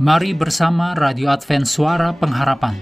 Mari bersama Radio Advent Suara Pengharapan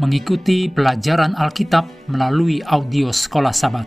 mengikuti pelajaran Alkitab melalui audio Sekolah Sabat.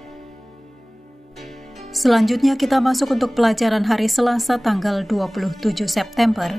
Selanjutnya kita masuk untuk pelajaran hari Selasa tanggal 27 September.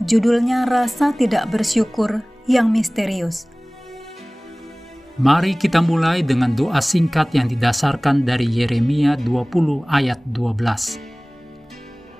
Judulnya Rasa Tidak Bersyukur yang Misterius. Mari kita mulai dengan doa singkat yang didasarkan dari Yeremia 20 ayat 12.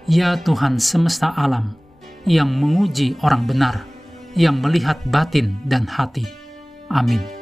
Ya Tuhan semesta alam, yang menguji orang benar, yang melihat batin dan hati. Amin.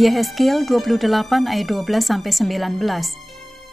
Yehezkiel 28 ayat 12 sampai 19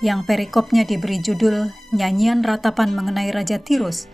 yang perikopnya diberi judul Nyanyian Ratapan mengenai Raja Tirus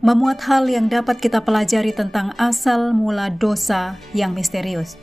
memuat hal yang dapat kita pelajari tentang asal mula dosa yang misterius.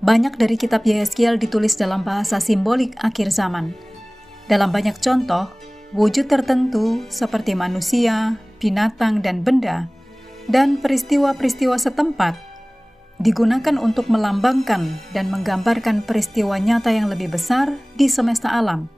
Banyak dari kitab Yehezkiel ditulis dalam bahasa simbolik akhir zaman. Dalam banyak contoh, wujud tertentu seperti manusia, binatang, dan benda, dan peristiwa-peristiwa setempat digunakan untuk melambangkan dan menggambarkan peristiwa nyata yang lebih besar di semesta alam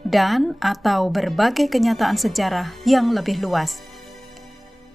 dan atau berbagai kenyataan sejarah yang lebih luas.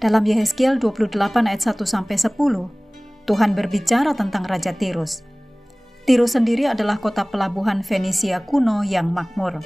Dalam Yehezkiel 28 ayat 1 sampai 10, Tuhan berbicara tentang Raja Tirus. Tirus sendiri adalah kota pelabuhan Fenisia kuno yang makmur.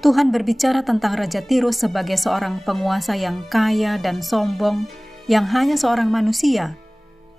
Tuhan berbicara tentang Raja Tirus sebagai seorang penguasa yang kaya dan sombong, yang hanya seorang manusia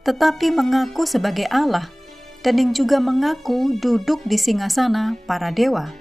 tetapi mengaku sebagai Allah dan yang juga mengaku duduk di singgasana para dewa.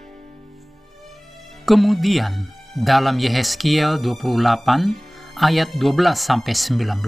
Kemudian dalam Yehezkiel 28 ayat 12 sampai 19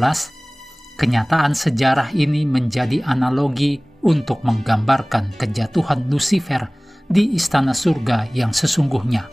kenyataan sejarah ini menjadi analogi untuk menggambarkan kejatuhan Lucifer di istana surga yang sesungguhnya.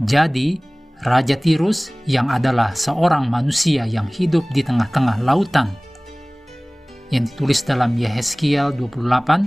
Jadi, Raja Tirus yang adalah seorang manusia yang hidup di tengah-tengah lautan yang ditulis dalam Yehezkiel 28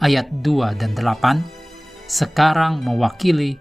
ayat 2 dan 8 sekarang mewakili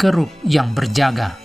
kerub yang berjaga.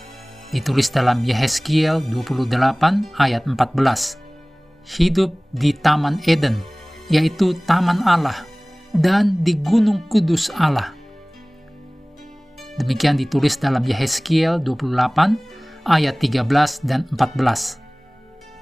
Ditulis dalam Yehezkiel 28 ayat 14 hidup di Taman Eden yaitu Taman Allah dan di Gunung Kudus Allah. Demikian ditulis dalam Yehezkiel 28 ayat 13 dan 14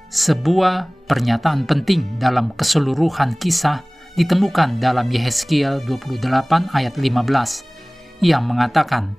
sebuah pernyataan penting dalam keseluruhan kisah ditemukan dalam Yehezkiel 28 ayat 15 yang mengatakan,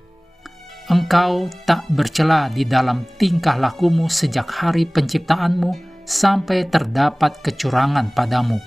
Engkau tak bercela di dalam tingkah lakumu sejak hari penciptaanmu sampai terdapat kecurangan padamu.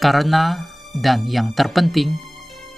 Karena, dan yang terpenting,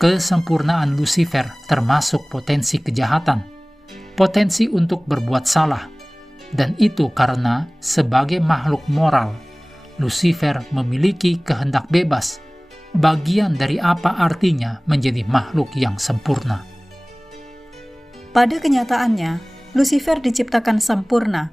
kesempurnaan Lucifer termasuk potensi kejahatan, potensi untuk berbuat salah, dan itu karena sebagai makhluk moral, Lucifer memiliki kehendak bebas, bagian dari apa artinya menjadi makhluk yang sempurna. Pada kenyataannya, Lucifer diciptakan sempurna,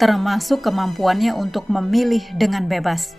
termasuk kemampuannya untuk memilih dengan bebas.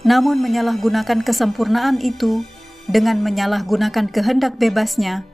Namun menyalahgunakan kesempurnaan itu dengan menyalahgunakan kehendak bebasnya,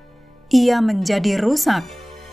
ia menjadi rusak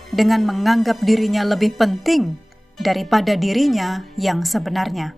dengan menganggap dirinya lebih penting daripada dirinya yang sebenarnya.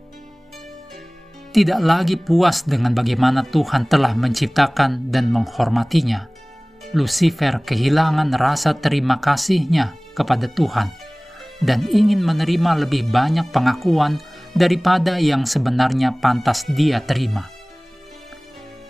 Tidak lagi puas dengan bagaimana Tuhan telah menciptakan dan menghormatinya, Lucifer kehilangan rasa terima kasihnya kepada Tuhan dan ingin menerima lebih banyak pengakuan daripada yang sebenarnya pantas dia terima.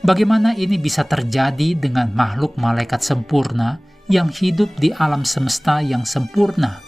Bagaimana ini bisa terjadi dengan makhluk malaikat sempurna yang hidup di alam semesta yang sempurna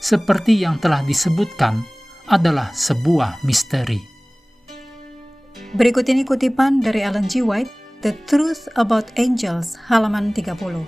seperti yang telah disebutkan, adalah sebuah misteri. Berikut ini kutipan dari Alan G. White, The Truth About Angels, halaman 30.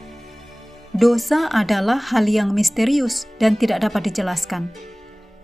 Dosa adalah hal yang misterius dan tidak dapat dijelaskan.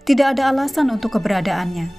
Tidak ada alasan untuk keberadaannya.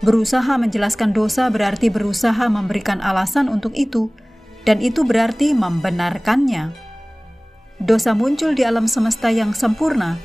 Berusaha menjelaskan dosa berarti berusaha memberikan alasan untuk itu, dan itu berarti membenarkannya. Dosa muncul di alam semesta yang sempurna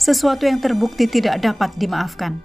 sesuatu yang terbukti tidak dapat dimaafkan.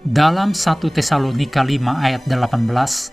Dalam 1 Tesalonika 5 ayat 18,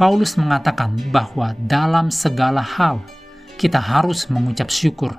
Paulus mengatakan bahwa dalam segala hal kita harus mengucap syukur.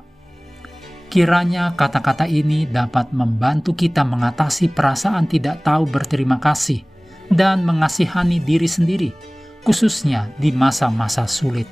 Kiranya kata-kata ini dapat membantu kita mengatasi perasaan tidak tahu berterima kasih dan mengasihani diri sendiri, khususnya di masa-masa sulit.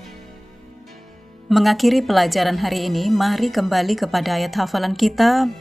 Mengakhiri pelajaran hari ini, mari kembali kepada ayat hafalan kita,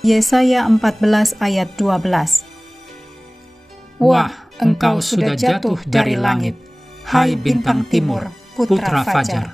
Yesaya 14 ayat 12. Wah, engkau sudah jatuh dari langit, hai bintang timur, putra fajar.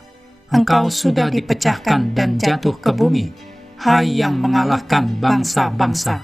Engkau sudah dipecahkan dan jatuh ke bumi, hai yang mengalahkan bangsa-bangsa.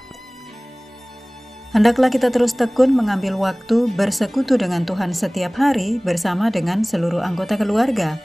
Hendaklah kita terus tekun mengambil waktu bersekutu dengan Tuhan setiap hari bersama dengan seluruh anggota keluarga,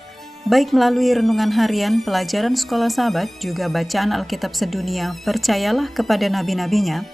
baik melalui renungan harian, pelajaran sekolah sahabat, juga bacaan Alkitab sedunia, percayalah kepada nabi-nabinya,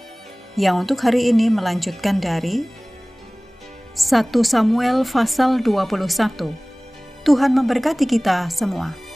yang untuk hari ini melanjutkan dari 1 Samuel pasal 21. Tuhan memberkati kita semua.